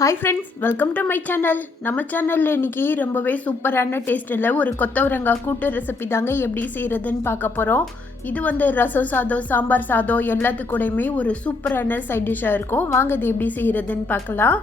Hi friends welcome to my channel நம்ம சேனலில் இன்றைக்கி ரொம்பவே சூப்பரான டேஸ்ட்டில் ஒரு கொத்தவரங்காய் கூட்டு ரெசிபி தாங்க எப்படி செய்கிறதுன்னு பார்க்க போகிறோம் இது வந்து ரசம் சாதம் சாம்பார் சாதம் எல்லாத்துக்கூடையுமே ஒரு சூப்பரான சைட் டிஷ்ஷாக இருக்கும். வாங்க இது எப்படி செய்கிறதுன்னு பார்க்கலாம்.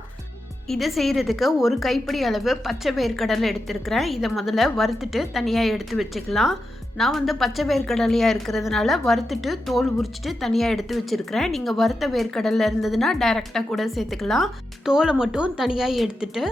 இது செய்கிறதுக்கு ஒரு கைப்பிடி அளவு பச்சை வேர்க்கடலை எடுத்துருக்கிறேன். இதை முதல்ல வறுத்துட்டு தனியாக எடுத்து வச்சுக்கலாம். நான் வந்து பச்சை வேர்க்கடலையாக இருக்கிறதுனால வறுத்துட்டு தோல் உரிச்சிட்டு தனியாக எடுத்து வச்சுருக்கிறேன். நீங்கள் வறுத்த வேர்க்கடலில் இருந்ததுன்னா டைரெக்டாக கூட சேர்த்துக்கலாம். தோலை மட்டும் தனியாக எடுத்துட்டு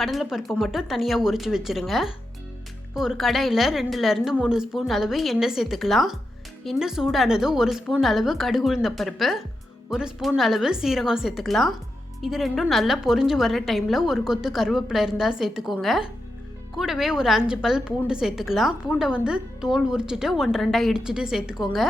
கடலைப்பருப்பை மட்டும் தனியாக உரித்து வச்சுருங்க. இப்போ ஒரு கடையில் ரெண்டுலேருந்து மூணு ஸ்பூன் அளவு எண்ணெய் சேர்த்துக்கலாம். இன்னும் சூடானதும் ஒரு ஸ்பூன் அளவு கடுகு உளுந்த பருப்பு ஒரு ஸ்பூன் அளவு சீரகம் சேர்த்துக்கலாம். இது ரெண்டும் நல்லா பொரிஞ்சு வர்ற டைமில் ஒரு கொத்து கருவேப்பிலை இருந்தால் சேர்த்துக்கோங்க. கூடவே ஒரு அஞ்சு பல் பூண்டு சேர்த்துக்கலாம். பூண்டை வந்து தோல் உரிச்சிட்டு ஒன்று ரெண்டாக இடிச்சிட்டு சேர்த்துக்கோங்க.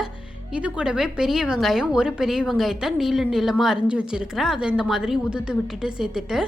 இது கூடவே பெரிய வெங்காயம் ஒரு பெரிய வெங்காயத்தை நீள நீளமாக அரிஞ்சு வச்சுருக்கிறேன். அதை இந்த மாதிரி உதுத்து விட்டுட்டு சேர்த்துட்டு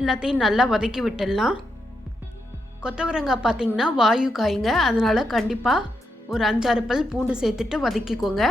எல்லாத்தையும் நல்லா வதக்கி விட்டுடலாம். கொத்தவரங்காய் பார்த்திங்கன்னா வாயு காய்ங்க. அதனால் கண்டிப்பாக ஒரு அஞ்சாறு பல் பூண்டு சேர்த்துட்டு வதக்கிக்கோங்க.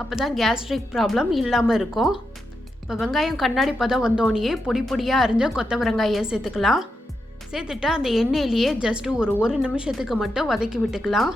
அப்போ தான் கேஸ்ட்ரிக் ப்ராப்ளம் இல்லாமல் இருக்கும். இப்போ வெங்காயம் கண்ணாடி பதம் வந்தோடனே பொடி பொடியாக அரிஞ்ச கொத்தவரங்காயை சேர்த்துக்கலாம். சேர்த்துட்டு அந்த எண்ணெயிலேயே ஜஸ்ட்டு ஒரு ஒரு நிமிஷத்துக்கு மட்டும் வதக்கி விட்டுக்கலாம்.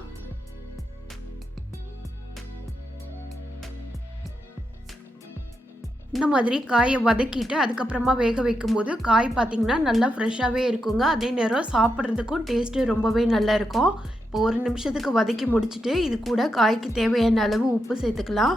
இந்த மாதிரி காயை வதக்கிட்டு அதுக்கப்புறமா வேக வைக்கும்போது காய் பார்த்திங்கன்னா நல்லா ஃப்ரெஷ்ஷாகவே இருக்குங்க. அதே நேரம் சாப்பிட்றதுக்கும் டேஸ்ட்டு ரொம்பவே நல்லா இருக்கும். இப்போ ஒரு நிமிஷத்துக்கு வதக்கி முடிச்சுட்டு இது கூட காய்க்கு தேவையான அளவு உப்பு சேர்த்துக்கலாம்.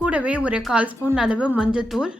கூடவே ஒரு கால் ஸ்பூன் அளவு மஞ்சத்தூள்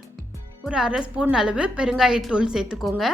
ஒரு அரை ஸ்பூன் அளவு பெருங்காயத்தூள் சேர்த்துக்கோங்க.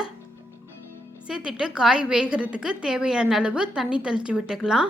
சேர்த்துட்டு காய் வேகிறதுக்கு தேவையான அளவு தண்ணி தெளித்து விட்டுக்கலாம்.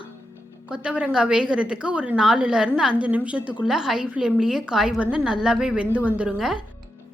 கொத்தவரங்காய் வேகிறதுக்கு ஒரு நாலுலேருந்து அஞ்சு நிமிஷத்துக்குள்ளே ஹை ஃப்ளேம்லேயே காய் வந்து நல்லாவே வெந்து வந்துடுங்க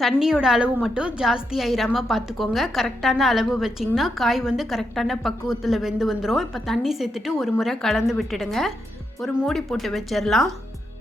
தண்ணியோட அளவு மட்டும் ஜாஸ்தி ஆயிராமல் பார்த்துக்கோங்க கரெக்டான அளவு வச்சிங்கன்னா காய் வந்து கரெக்டான பக்குவத்தில் வெந்து வந்துடும் இப்போ தண்ணி சேர்த்துட்டு ஒரு முறை கலந்து விட்டுடுங்க. ஒரு மூடி போட்டு வச்சிடலாம்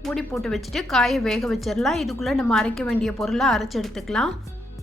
மூடி போட்டு வச்சுட்டு காயை வேக வச்சிடலாம் இதுக்குள்ளே நம்ம அரைக்க வேண்டிய பொருளை அரைச்சி எடுத்துக்கலாம்.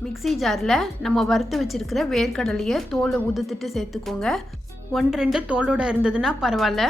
மிக்சி ஜாரில் நம்ம வறுத்து வச்சுருக்கிற வேர்க்கடலையை தோலை உதுத்துட்டு சேர்த்துக்கோங்க. ஒன் ரெண்டு தோலோடு இருந்ததுன்னா பரவாயில்ல.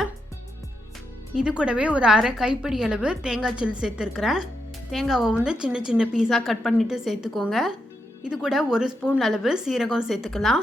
இது கூடவே ஒரு அரை கைப்பிடி அளவு தேங்காய் சில் சேர்த்துருக்குறேன். தேங்காவை வந்து சின்ன சின்ன பீஸாக கட் பண்ணிவிட்டு சேர்த்துக்கோங்க. இது கூட ஒரு ஸ்பூன் அளவு சீரகம் சேர்த்துக்கலாம்.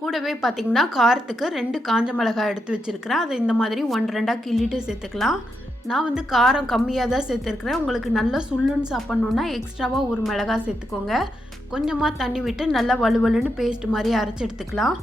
கூடவே பார்த்திங்கன்னா காரத்துக்கு ரெண்டு காஞ்ச மிளகாய் எடுத்து வச்சுருக்கிறேன். அதை இந்த மாதிரி ஒன் ரெண்டாக கிள்ளிட்டு சேர்த்துக்கலாம். நான் வந்து காரம் கம்மியாக தான் சேர்த்துருக்குறேன். உங்களுக்கு நல்லா சுள்ளுன்னு சாப்பிட்ணுன்னா எக்ஸ்ட்ராவாக ஒரு மிளகாய் சேர்த்துக்கோங்க. கொஞ்சமாக தண்ணி விட்டு நல்லா வலுவலுன்னு பேஸ்ட் மாதிரி அரைச்சி எடுத்துக்கலாம்.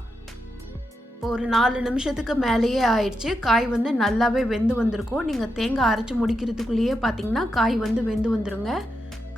இப்போ ஒரு நாலு நிமிஷத்துக்கு மேலேயே ஆயிடுச்சு. காய் வந்து நல்லாவே வெந்து வந்திருக்கும். நீங்கள் தேங்காய் அரைச்சி முடிக்கிறதுக்குள்ளேயே பார்த்தீங்கன்னா காய் வந்து வெந்து வந்துருங்க.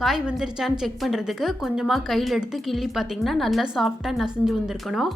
காய் வந்துருச்சான்னு செக் பண்ணுறதுக்கு கொஞ்சமாக கையில் எடுத்து கிள்ளி பார்த்தீங்கன்னா நல்லா சாஃப்டாக நசைஞ்சு வந்திருக்கணும்.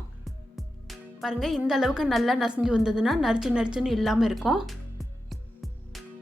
பாருங்கள் இந்த அளவுக்கு நல்லா நசைஞ்சு வந்ததுன்னா நரிச்சு நரிச்சுன்னு இல்லாமல் இருக்கும்.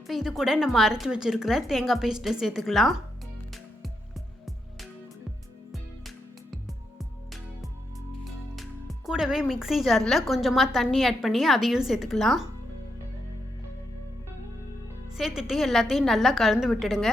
இப்போ இது கூட நம்ம அரைச்சி வச்சுருக்கிற தேங்காய் பேஸ்ட்டை சேர்த்துக்கலாம். கூடவே மிக்சி ஜாரில் கொஞ்சமாக தண்ணி ஆட் பண்ணி அதையும் சேர்த்துக்கலாம். சேர்த்துட்டு எல்லாத்தையும் நல்லா கலந்து விட்டுடுங்க.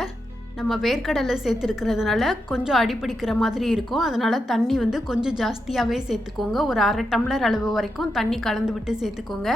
நம்ம வேர்க்கடலை சேர்த்துருக்கிறதுனால கொஞ்சம் அடிப்பிடிக்கிற மாதிரி இருக்கும். அதனால் தண்ணி வந்து கொஞ்சம் ஜாஸ்தியாகவே சேர்த்துக்கோங்க. ஒரு அரை டம்ளர் அளவு வரைக்கும் தண்ணி கலந்து விட்டு சேர்த்துக்கோங்க.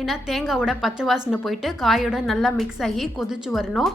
ஏன்னா தேங்காவோட பச்சை வாசனை போயிட்டு காயோட நல்லா மிக்ஸ் ஆகி கொதிச்சு வரணும்.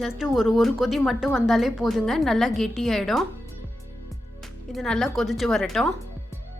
ஜஸ்ட்டு ஒரு ஒரு கொதி மட்டும் வந்தாலே போதுங்க. நல்லா கெட்டியாயிடும். இது நல்லா கொதிச்சு வரட்டும்.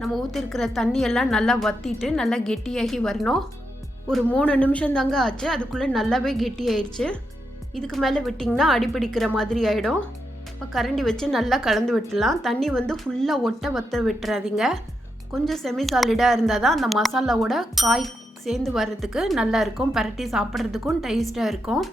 நம்ம ஊற்றிருக்கிற தண்ணியெல்லாம் நல்லா வற்றிட்டு நல்லா கெட்டியாகி வரணும். ஒரு மூணு நிமிஷம் தாங்க ஆச்சு. அதுக்குள்ளே நல்லாவே கெட்டியாயிடுச்சு இதுக்கு மேலே விட்டிங்கன்னா அடிப்பிடிக்கிற மாதிரி ஆகிடும் இப்போ கரண்டி வச்சு நல்லா கலந்து விட்டுலாம் தண்ணி வந்து ஃபுல்லாக ஒட்ட வத்த விட்டுறாதீங்க. கொஞ்சம் செமி சாலிடாக இருந்தால் தான் அந்த மசாலாவோட காய் சேர்ந்து வர்றதுக்கு நல்லா இருக்கும். பரட்டி சாப்பிட்றதுக்கும் டேஸ்ட்டாக இருக்கும்.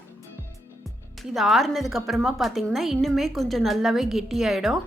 இது ஆறுனதுக்கப்புறமா பார்த்தீங்கன்னா இன்னுமே கொஞ்சம் நல்லாவே கெட்டியாயிடும்.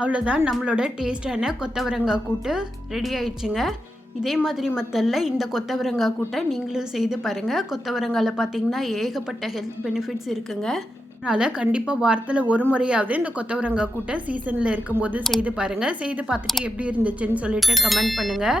அவ்வளோதான் நம்மளோட டேஸ்டான கொத்தவரங்காய் கூட்டு ரெடி ஆயிடுச்சுங்க. இதே மாதிரி மத்தல்ல இந்த கொத்தவரங்காய் கூட்டை நீங்களும் செய்து பாருங்கள் கொத்தவரங்காயில் பார்த்தீங்கன்னா ஏகப்பட்ட ஹெல்த் பெனிஃபிட்ஸ் இருக்குங்க. அதனால் கண்டிப்பாக வாரத்தில் ஒரு முறையாவது இந்த கொத்தவரங்காய் கூட்டை சீசனில் இருக்கும்போது செய்து பாருங்கள் செய்து பார்த்துட்டு எப்படி இருந்துச்சுன்னு சொல்லிட்டு கமெண்ட் பண்ணுங்கள்